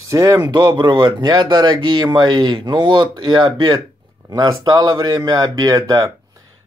Всем доброго дня, дорогие мои. Ну вот и обед. Настало время обеда.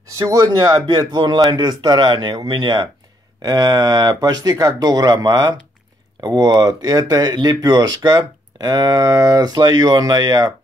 Сегодня обед в онлайн-ресторане у меня э, почти как дограма. Вот. Это лепешка э, слоеная,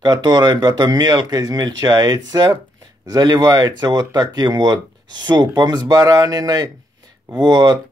которая потом мелко измельчается, заливается вот таким вот супом с бараниной. Вот.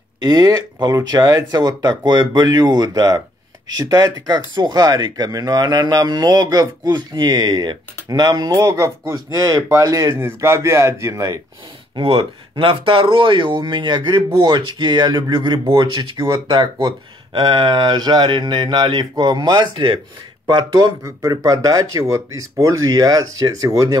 И получается вот такое блюдо считайте как сухариками, но она намного вкуснее. Намного вкуснее и полезнее с говядиной. Вот. На второе у меня грибочки. Я люблю грибочечки вот так вот э, жареные на оливковом масле. Потом при подаче вот использую я сегодня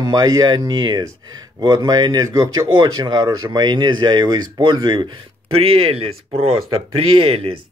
майонез. Вот майонез Гокча очень хороший майонез, я его использую. Прелесть просто, прелесть.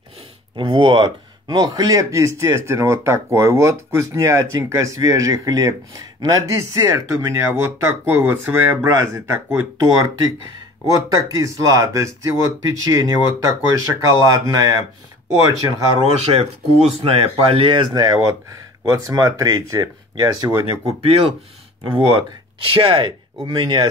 Вот. Ну, хлеб, естественно, вот такой вот, вкуснятенько, свежий хлеб. На десерт у меня вот такой вот своеобразный такой тортик. Вот такие сладости, вот печенье вот такое шоколадное. Очень хорошее, вкусное, полезное. Вот, вот смотрите, я сегодня купил. Вот, чай у меня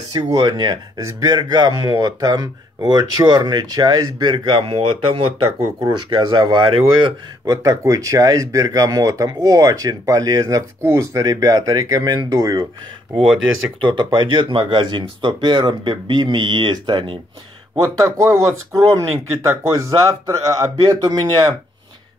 сегодня с бергамотом. Вот черный чай с бергамотом. Вот такую кружку я завариваю. Вот такой чай с бергамотом. Очень полезно, вкусно, ребята, рекомендую. Вот, если кто-то пойдет в магазин, в 101-м Биме есть они. Вот такой вот скромненький такой завтрак, обед у меня.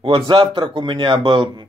Вот завтрак у меня был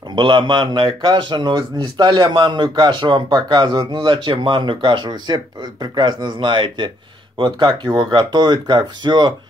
была манная каша, но не стали манную кашу вам показывать. Ну зачем манную кашу? Вы все прекрасно знаете, вот как его готовят, как все.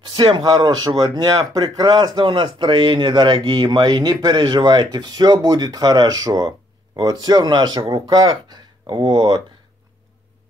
Всем хорошего дня, прекрасного настроения, дорогие мои. Не переживайте, все будет хорошо. Вот все в наших руках. Вот.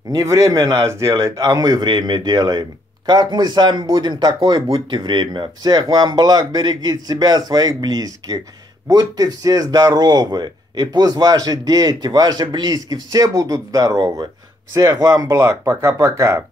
Не время нас делает, а мы время делаем. Как мы сами будем, такое будьте время. Всех вам благ, берегите себя, своих близких. Будьте все здоровы. И пусть ваши дети, ваши близкие, все будут здоровы. Всех вам благ. Пока-пока.